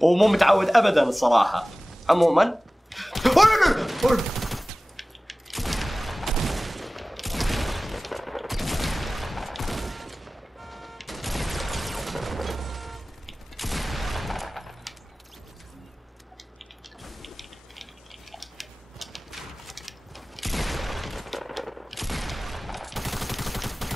ومو متعود ابدا الصراحه عموما.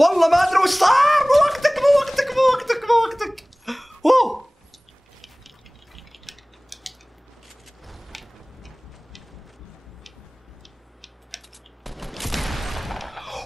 والله ما أدري وش صار. مو وقتك مو وقتك مو وقتك مو وقتك أوه.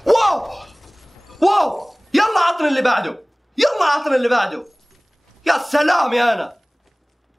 wow. wow. يلا عطني اللي بعده. يلا عطني اللي بعده. يا سلام يا أنا.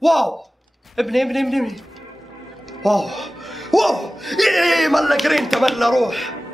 wow. ابني ابني ابني ابني. wow. wow. إيه ملا جرين تملى روح.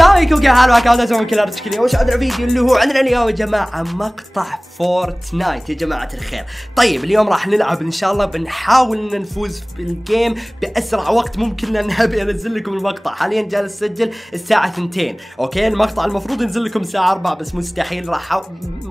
عليكم كيف حالك هذا زمان كل تشكيلية وش عندنا فيديو اللي هو عندنا اليوم يا جماعة مقطع فورتنايت يا جماعة الخير. طيب اليوم راح نلعب إن شاء الله بنحاول إن نفوز في الجيم بأسرع وقت ممكن لأن أبي أنزل لكم المقطع. حاليا جالس أسجل الساعة 2 أوكي؟ المقطع المفروض ينزل لكم الساعة 4 بس مستحيل راح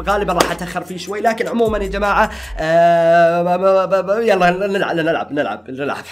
غالبا راح أتأخر فيه شوي لكن عموما يا جماعة آه يلا نلعب نلعب نلعب نلعب.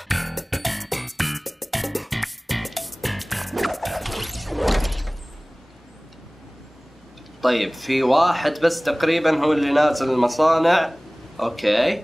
طيب في واحد بس تقريبا هو اللي نازل المصانع. okay.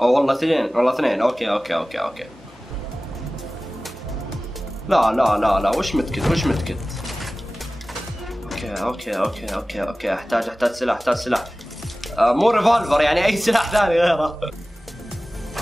أو والله اثنين والله اثنين. okay okay okay okay. لا لا لا لا وش متكت وش متكت؟ okay okay okay okay okay. أحتاج أحتاج سلاح أحتاج سلاح. آه مو revolver يعني أي سلاح ثاني غيره.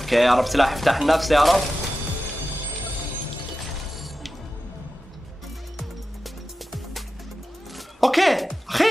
okay يا رب سلاح يفتح النفس يا رب.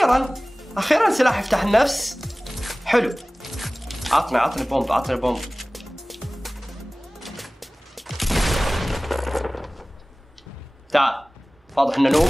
أخيرا أخيرا سلاح يفتح النفس. حلو. عطني عطني pump عطني pump. تعال. واضح إنه نوب.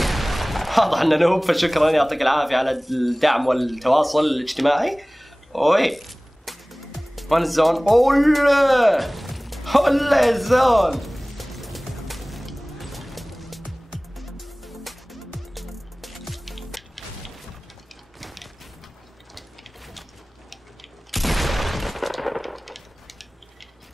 واضح إنه نوب فشكرا. يعطيك العافية على الدعم والتواصل الاجتماعي. أوي. وين الزون؟ اولا اولا الزون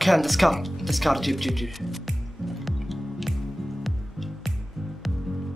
كان تسكار تسكار جيب جيب جيب.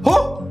هو!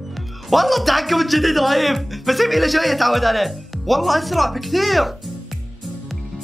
والله التحكم الجديد رهيب! بس يبي له شوية اتعود عليه. والله أسرع بكثير.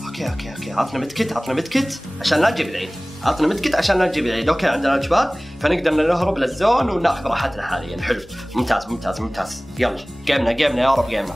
okay okay okay. عطنا متكت عطنا متكت. عشان لا تجيب العيد. عطنا متكت عشان لا تجيب العيد. okay عندنا وجبات فنقدر نهرب لل zone ونأخذ راحتنا حاليا. حلو. ممتاز ممتاز ممتاز. يلا. game نا game نا يا رب game نا.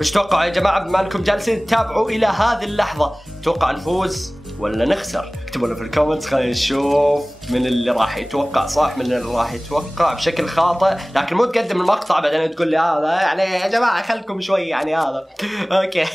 وش توقعوا يا جماعة؟ بما أنكم جالسين تتابعوا إلى هذه اللحظة. توقع نفوز. ولا نخسر. اكتبوا لنا في ال comments خلينا نشوف من اللي راح يتوقع. صح من اللي راح يتوقع بشكل خاطئ لكن مو تقدم المقطع بعدين تقول لي هذا. يعني يا جماعة خلكم شوي يعني هذا. okay.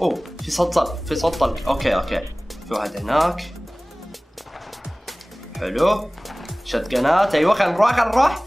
أوه في صوت طلق في صوت طلق okay okay. في واحد هناك. حلو. شتقنات أيوه خلينا نروح خلينا نروح.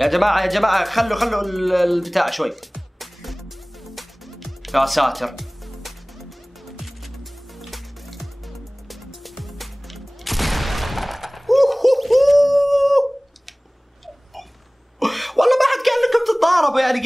يا جماعة يا جماعة خلوا خلوا البتاع شوي. يا ساتر.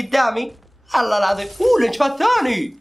قدامي. الله العظيم. أوه الانشفاء الثاني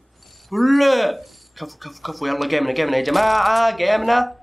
ولا. كفو كفو كفو. يلا جيمنا جيمنا يا جماعة جيمنا.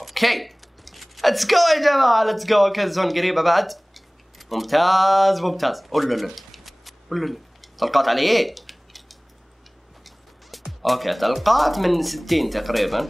okay. let's go يا جماعة let's go okay قريبة بعد. ممتاز ممتاز. ولا ولا طلقات على إيه okay طلقات من 60 تقريبا.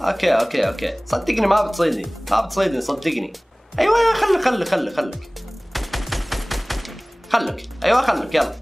okay okay okay. صدقني ما بتصيدني. ما بتصيدني صدقني. أيوه أيوه خلك خلك خلك خلك خلك. أيوه خلك. يلا.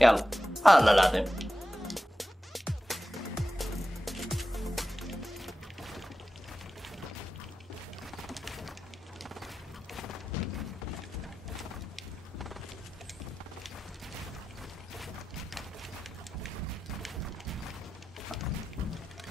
يلا. الله العظيم.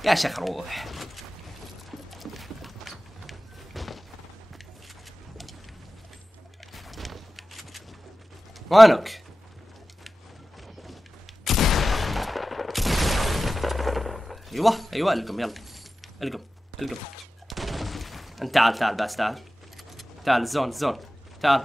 يا شيخ روح. وينك؟ أيوه أيوه ألقم يلا. ألقم ألقم. أنت تعال تعال بس تعال. تعال الزون الزون تعال.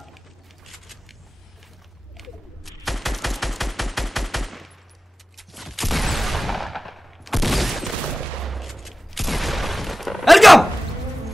ألقم!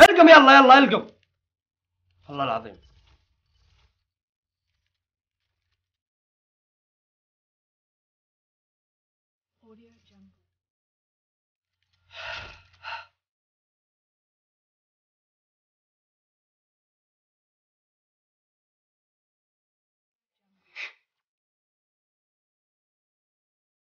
ألقم يلا يلا ألقم. والله العظيم.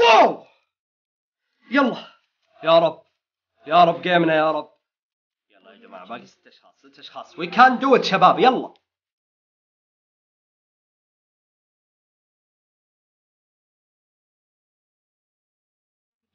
wow! يلا. يا رب. يا رب game نا يا رب. يلا يا جماعة باقي ست أشخاص. ست أشخاص. we can do it شباب. يلا.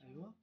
أيوه.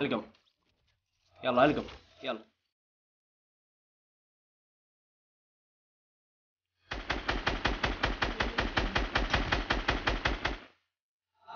القم. يلا القم. يلا.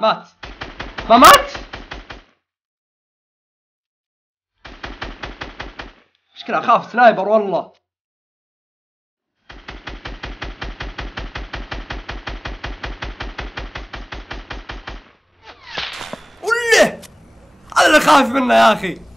مات. ما مات؟ مشكلة أخاف سنايبر والله. وله هذا اللي خايف منه يا أخي.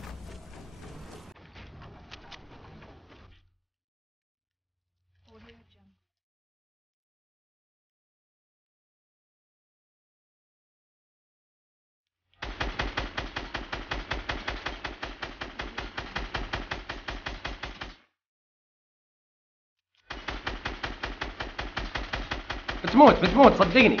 بتموت بتموت صدقني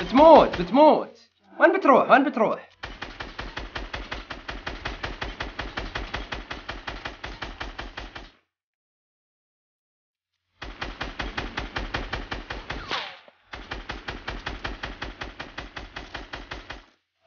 بتموت بتموت. وين بتروح؟ وين بتروح؟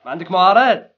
ما عندك موارد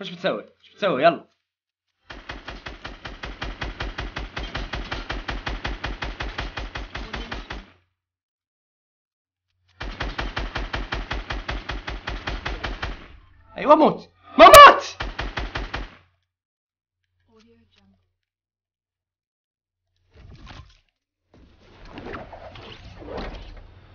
وش بتسوي؟ وش بتسوي؟ يلا. أيوه موت ما مات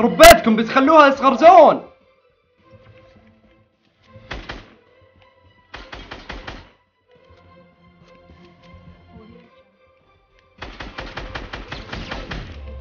Jungle. خرب بيتكم بتخلوها اصغر زون.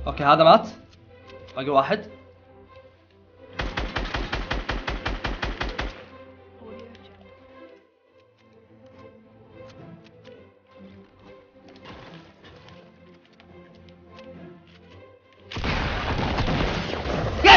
أوكي هذا مات باقي واحد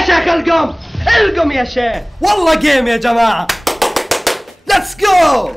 يا شيخ ال game ال game يا شيخ. والله game يا جماعة. let's go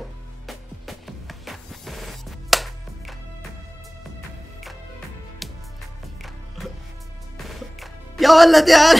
يا ولد يا.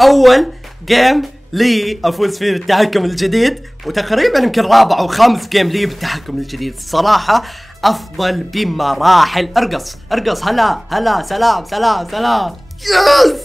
أول game لي أفوز فيه بالتحكم الجديد وتقريبا يمكن رابع أو خامس game لي بالتحكم الجديد. الصراحه أفضل بمراحل. أرقص أرقص. هلا هلا. سلام سلام سلام. Yes!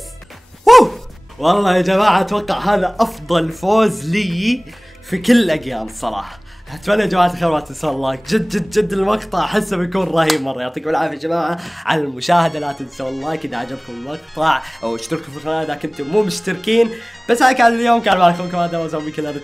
أوه. والله يا جماعة أتوقع هذا أفضل فوز لي في كل الأجيال الصراحه أتمنى يا جماعة الخير ما تنسون ال like. جد جد جد المقطع أحسه بيكون رهيب مرة. يعطيكم العافية يا جماعة على المشاهدة. لا تنسون ال like إذا عجبكم المقطع أو اشتركوا في القناة إذا كنتم مو مشتركين. بس هيك على اليوم. كان معكم كمان Zombie Killer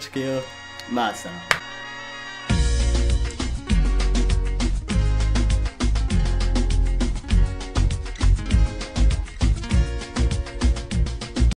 مع السلامة.